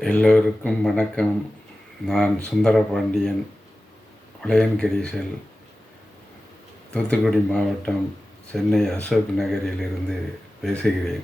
எல்லோருக்கும் வணக்கம். நான் சுந்தரபாண்டியன் உளையன்கிரீசல் தூத்துக்குடி மாவட்டம் சென்னை அசோக் நகரிலிருந்து பேசுகிறேன்.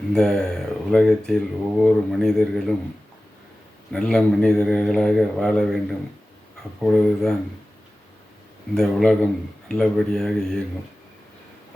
இந்த உலகத்தில் ஒவ்வொரு மனிதர்களும் நல்ல மனிதர்களாக வாழ வேண்டும். அப்பொழுதுதான் இந்த உலகம் நல்லபடியாக இயங்கும்.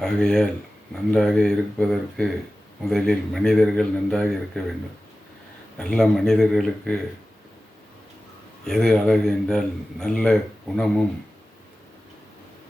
ஆகையால் நன்றாக இருப்பதற்கு முதலில் மனிதர்கள் நன்றாக இருக்க வேண்டும். நல்ல மனிதர்களுக்கு எது அழகு என்றால் நல்ல குணமும்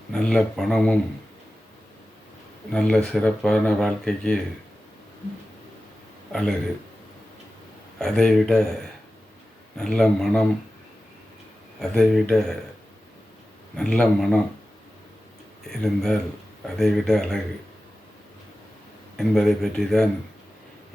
நல்ல பணமும் நல்ல சிறப்பான வாழ்க்கைக்கு அழகு. அதைவிட நல்ல மனம் அதைவிட நல்ல மனம் இருந்தால் அதைவிட அழகு என்பதை பற்றி தான்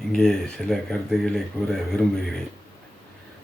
இங்கே சில கருத்துக்களை கூற விரும்புகிறேன்.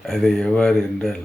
அது எவ்வாறு என்றால்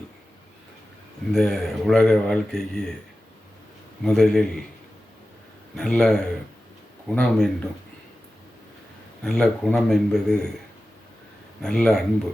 இந்த உலக வாழ்க்கைக்கு முதலில் நல்ல குணம் வேண்டும். நல்ல குணம் என்பது நல்ல அன்பு.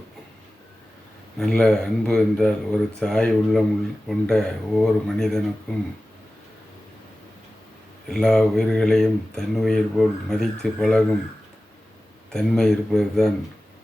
நல்ல அன்பு என்றால் ஒரு தாய் உள்ளம் கொண்ட ஒவ்வொரு மனிதனுக்கும் எல்லா உயிர்களையும் தன் உயிர் போல் மதித்து பழகும் தன்மை இருப்பதுதான்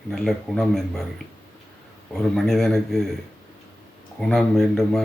நல்ல குணம் என்பார்கள். ஒரு மனிதனுக்கு குணம் வேண்டுமா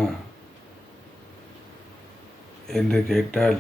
என்று கேட்டால்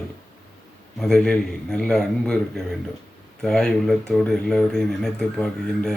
முதலில் நல்ல அன்பு இருக்க வேண்டும். தாய் உள்ளத்தோடு எல்லோரையும் நினைத்து பார்க்கின்ற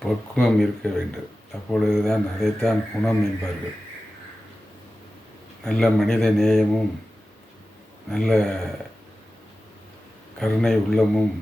பக்குவம் இருக்க வேண்டும். அப்பொழுதுதான் அதைத்தான் குணம் என்பார்கள். நல்ல மனித நேயமும் நல்ல கருணை உள்ளமும்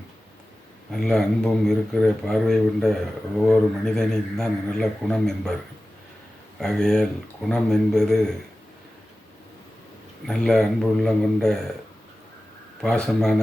நல்ல அன்பும் இருக்கிற பார்வை கொண்ட ஒவ்வொரு மனிதனையும் தான் நல்ல குணம் என்பார்கள் ஆகையால் குணம் என்பது நல்ல அன்பு உள்ளம் கொண்ட பாசமான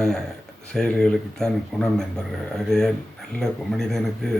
செயல்களுக்குத்தான் குணம் என்பார்கள். ஆகையால் நல்ல மனிதனுக்கு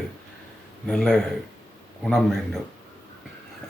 நல்ல குணம் வேண்டும்.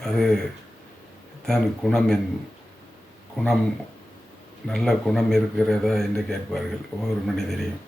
அது தான் குணம் என் குணம் நல்ல குணம் இருக்கிறதா என்று கேட்பார்கள் ஒவ்வொரு மனிதரையும்.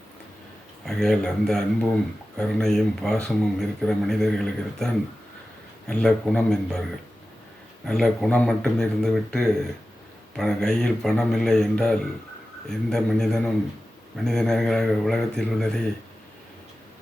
ஆகையால் அந்த அன்பும் கருணையும் பாசமும் இருக்கிற மனிதர்களுக்குத்தான் நல்ல குணம் என்பார்கள். நல்ல குணம் மட்டும் இருந்துவிட்டு பண கையில் பணம் இல்லை என்றால் எந்த மனிதனும் மனிதனர்களாக உலகத்தில் உள்ளதை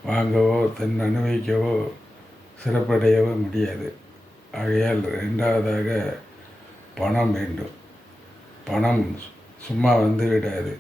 வாங்கவோ தன் அனுபவிக்கவோ சிறப்படையவோ முடியாது. ஆகையால் ரெண்டாவதாக பணம் வேண்டும். பணம் சும்மா வந்து விடாது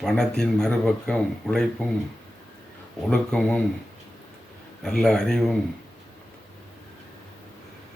பணத்தின் மறுபக்கம் உழைப்பும் ஒழுக்கமும் நல்ல அறிவும்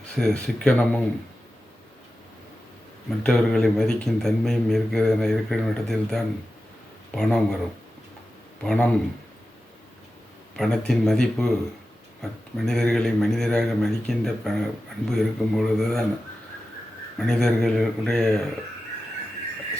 சி சிக்கனமும் மற்றவர்களை மதிக்கும் தன்மையும் இருக்கிற இருக்கிற இடத்தில்தான் பணம் வரும். பணம் பணத்தின் மதிப்பு மனிதர்களை மனிதராக மதிக்கின்ற ப பண்பு இருக்கும் பொழுது தான் மனிதர்களுடைய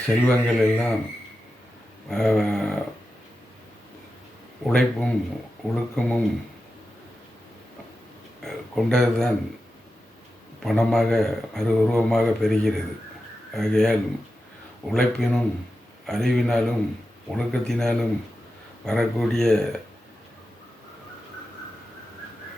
செல்வங்கள் எல்லாம் உழைப்பும் ஒழுக்கமும் கொண்டதுதான் பணமாக அது உருவமாக பெறுகிறது ஆகையால் உழைப்பினும் அறிவினாலும் ஒழுக்கத்தினாலும் வரக்கூடிய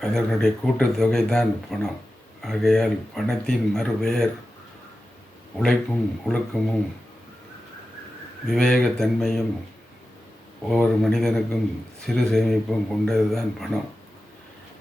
அதனுடைய கூட்டுத்தொகை தான் பணம். ஆகையால் பணத்தின் மறுபெயர் உழைப்பும் ஒழுக்கமும் விவேகத்தன்மையும் ஒவ்வொரு மனிதனுக்கும் சிறு சேமிப்பும் கொண்டதுதான் பணம்.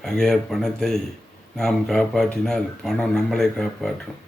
ஆகையால் பணத்தை நாம் காப்பாற்றினால் பணம் நம்மளை காப்பாற்றும்.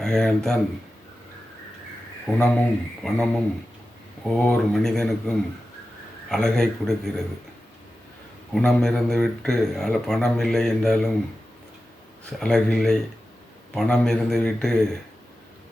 ஆகையால் தான் குணமும் பணமும் ஒவ்வொரு மனிதனுக்கும் அழகை கொடுக்கிறது. குணம் இருந்துவிட்டு அல பணம் இல்லை என்றாலும் அழகில்லை. பணம் இருந்துவிட்டு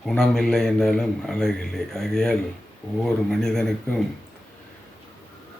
குணம் இல்லை என்றாலும் அழகில்லை. ஆகையால் ஒவ்வொரு மனிதனுக்கும்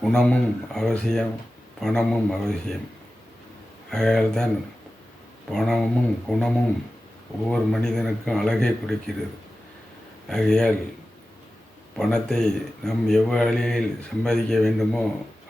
குணமும் அவசியம் பணமும் அவசியம். ஆகையால் தான் பணமும் குணமும் ஒவ்வொரு மனிதனுக்கும் அழகை கொடுக்கிறது. ஆகையால் பணத்தை நம் எவ்வழியில் சம்பாதிக்க வேண்டுமோ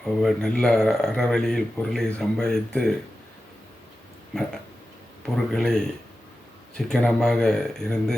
அவ்வ நல்ல அறவழியில் பொருளை சம்பாதித்து பொருட்களை சிக்கனமாக இருந்து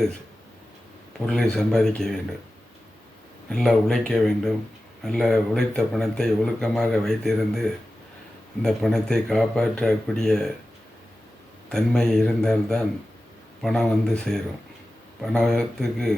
பொருளை சம்பாதிக்க வேண்டும். நல்லா உழைக்க வேண்டும். நல்ல உழைத்த பணத்தை ஒழுக்கமாக வைத்திருந்து இந்த பணத்தை காப்பாற்றக்கூடிய தன்மை இருந்தால்தான் பணம் வந்து சேரும். பணத்துக்கு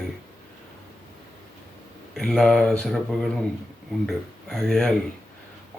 எல்லா சிறப்புகளும் உண்டு. ஆகையால்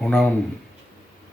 குணம்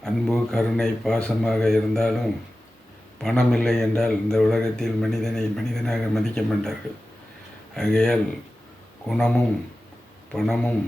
அன்பு கருணை பாசமாக இருந்தாலும் பணம் இல்லை என்றால் இந்த உலகத்தில் மனிதனை மனிதனாக மதிக்க மாட்டார்கள். ஆகையால் குணமும் பணமும்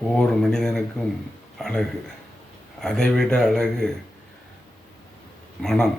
ஒவ்வொரு மனிதனுக்கும் அழகு. அதைவிட அழகு மனம்.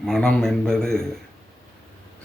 மனம் என்பது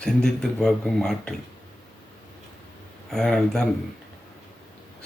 சிந்தித்து பார்க்கும் ஆற்றல். அதனால்தான்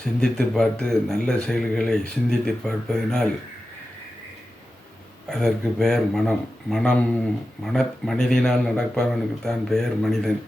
சிந்தித்து பார்த்து நல்ல செயல்களை சிந்தித்து பார்ப்பதனால் அதற்கு பெயர் மனம். மனம் மன மனிதனால் நடப்பவனுக்கு தான் பெயர் மனிதன்.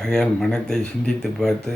ஆகையால் மனத்தை சிந்தித்து பார்த்து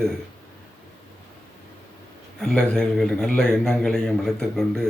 நல்ல செயல்கள் நல்ல எண்ணங்களையும் வளர்த்துக்கொண்டு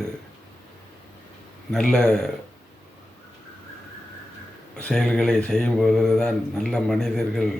நல்ல செயல்களை செய்யும்போது தான் நல்ல மனிதர்கள்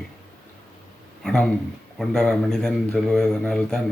மனம் கொண்ட மனிதன் சொல்வதனால்தான்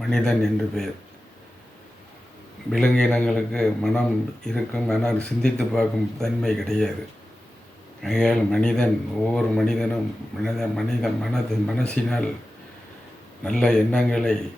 மனிதன் என்று பெயர். விலங்கினங்களுக்கு மனம் இருக்கும் ஆனால் சிந்தித்து பார்க்கும் தன்மை கிடையாது. ஆகையால் மனிதன் ஒவ்வொரு மனிதனும் மனித மனித மனது மனசினால் நல்ல எண்ணங்களை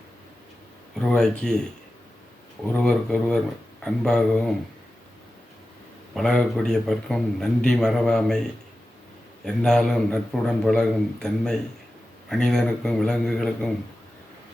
உருவாக்கி ஒருவருக்கொருவர் அன்பாகவும் பழகக்கூடிய பற்கும் நன்றி மறவாமை. என்னாலும் நட்புடன் பழகும் தன்மை மனிதனுக்கும் விலங்குகளுக்கும்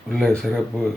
உள்ள சிறப்பு.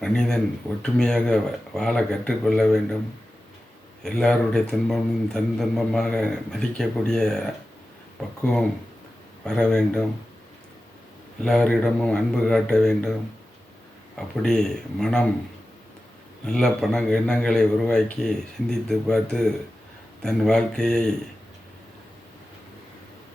மனிதன் ஒற்றுமையாக வாழ கற்றுக்கொள்ள வேண்டும். எல்லாருடைய துன்பமும் தன் துன்பமாக மதிக்கக்கூடிய பக்குவம் வர வேண்டும். எல்லாரிடமும் அன்பு காட்ட வேண்டும். அப்படி மனம் நல்ல பண எண்ணங்களை உருவாக்கி சிந்தித்து பார்த்து தன் வாழ்க்கையை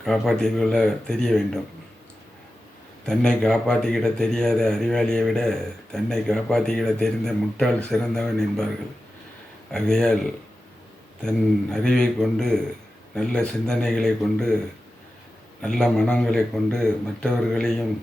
காப்பாற்றிக் கொள்ள தெரிய வேண்டும். தன்னை காப்பாற்றிக்கிட தெரியாத அறிவாளியை விட தன்னை காப்பாற்றிக்கிட தெரிந்த முட்டாள் சிறந்தவன் என்பார்கள். ஆகையால் தன் அறிவை கொண்டு நல்ல சிந்தனைகளை கொண்டு நல்ல மனங்களை கொண்டு மற்றவர்களையும்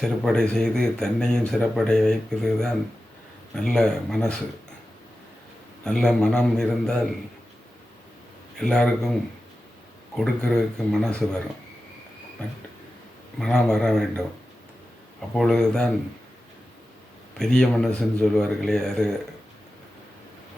சிறப்படை செய்து தன்னையும் சிறப்படை வைப்பது தான் நல்ல மனசு. நல்ல மனம் இருந்தால் எல்லாருக்கும் கொடுக்கிறதுக்கு மனசு வரும். பட் மனம் வர வேண்டும். அப்பொழுது தான் பெரிய மனசுன்னு சொல்லுவார்களே அது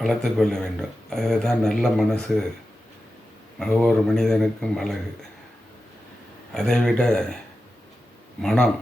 வளர்த்து கொள்ள வேண்டும். அதுதான் நல்ல மனசு. ஒவ்வொரு மனிதனுக்கும் அழகு. அதைவிட மனம்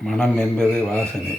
மனம் என்பது வாசனை.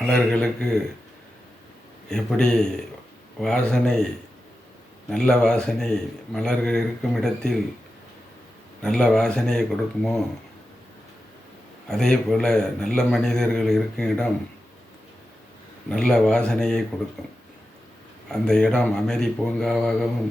மலர்களுக்கு எப்படி வாசனை நல்ல வாசனை மலர்கள் இருக்கும் இடத்தில் நல்ல வாசனையை கொடுக்குமோ? அதே போல் நல்ல மனிதர்கள் இருக்கும் இடம் நல்ல வாசனையை கொடுக்கும். அந்த இடம் அமைதி பூங்காவாகவும்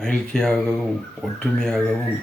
மகிழ்ச்சியாகவும் ஒற்றுமையாகவும்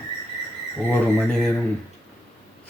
ஒவ்வொரு மனிதனும்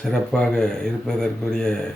சிறப்பாக இருப்பதற்குரிய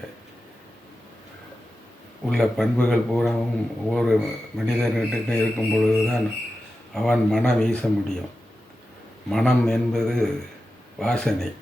உள்ள பண்புகள் பூராவும் ஒவ்வொரு மனிதர்கிட்ட இருக்கும் பொழுது தான் அவன் மனம் வீச முடியும். மனம் என்பது வாசனை.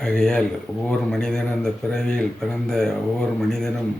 ஆகையால் ஒவ்வொரு மனிதனும் அந்த பிறவியில் பிறந்த ஒவ்வொரு மனிதனும்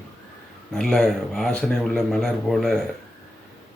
நல்ல வாசனை உள்ள மலர் போல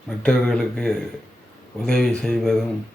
மற்றவர்களுக்கு உதவி செய்வதும்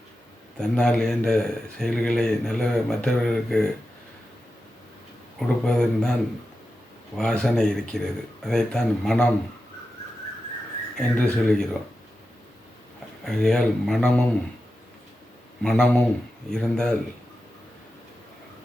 தன்னால் இயன்ற செயல்களை நல்ல மற்றவர்களுக்கு கொடுப்பதும் தான் வாசனை இருக்கிறது. அதைத்தான் மனம் என்று சொல்கிறோம். ஆகையால் மனமும் மனமும் இருந்தால்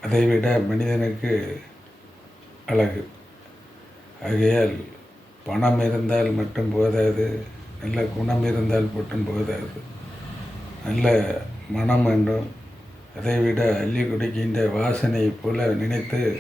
அதைவிட மனிதனுக்கு அழகு. ஆகையால் பணம் இருந்தால் மட்டும் போதாது நல்ல குணம் இருந்தால் மட்டும் போதாது. நல்ல மனம் வேண்டும். அதை விட அள்ளி குடிக்கின்ற வாசனை போல நினைத்து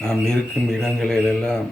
நாம் இருக்கும் இடங்களிலெல்லாம்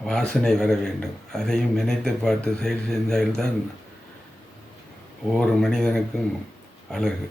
வாசனை வர வேண்டும். அதையும் நினைத்து பார்த்து செயல் செஞ்சால்தான் ஒவ்வொரு மனிதனுக்கும் அழகு.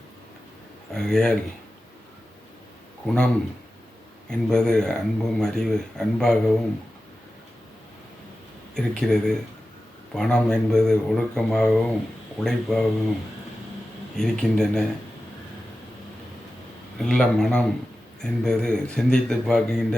ஆகையால் குணம் என்பது அன்பும் அறிவு அன்பாகவும் இருக்கிறது. பணம் என்பது ஒழுக்கமாகவும் உழைப்பாகவும் இருக்கின்றன. நல்ல மனம் என்பது சிந்தித்து பார்க்கின்ற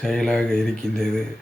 செயலாக இருக்கின்றது.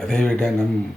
அதைவிட நம்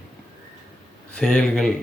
செயல்கள்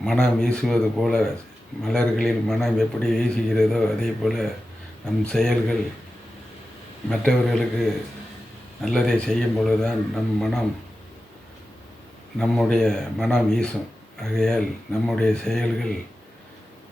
மனம் வீசுவது போல மலர்களில் மனம் எப்படி வீசுகிறதோ அதே போல நம் செயல்கள் மற்றவர்களுக்கு நல்லதை செய்யும் பொழுதுதான் நம் மனம் நம்முடைய மனம் வீசும். ஆகையால் நம்முடைய செயல்கள்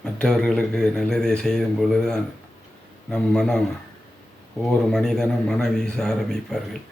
மற்றவர்களுக்கு நல்லதை செய்யும் பொழுதுதான் நம் மனம் ஒவ்வொரு மனிதனும் மனம் வீச ஆரம்பிப்பார்கள்.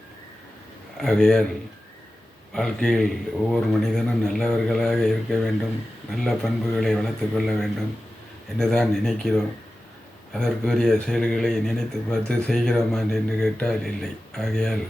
ஆகையால் வாழ்க்கையில் ஒவ்வொரு மனிதனும் நல்லவர்களாக இருக்க வேண்டும் நல்ல பண்புகளை வளர்த்து கொள்ள வேண்டும் என்று தான் நினைக்கிறோம். அதற்குரிய செயல்களை நினைத்து பார்த்து செய்கிறோமா என்று கேட்டால் இல்லை. ஆகையால்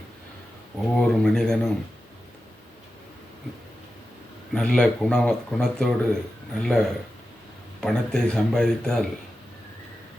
ஒவ்வொரு மனிதனும் நல்ல குண குணத்தோடு நல்ல பணத்தை சம்பாதித்தால்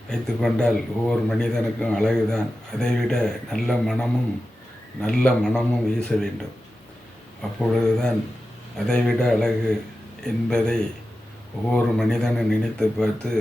வைத்துக்கொண்டால் ஒவ்வொரு மனிதனுக்கும் அழகுதான். அதைவிட நல்ல மனமும் நல்ல மனமும் வீச வேண்டும். அப்பொழுதுதான் அதைவிட அழகு என்பதை ஒவ்வொரு மனிதனும் நினைத்து பார்த்து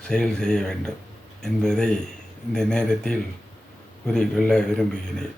செயல் செய்ய வேண்டும் என்பதை இந்த நேரத்தில் கூறிக்கொள்ள விரும்புகிறேன்.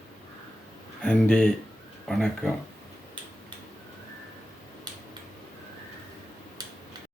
நன்றி வணக்கம்.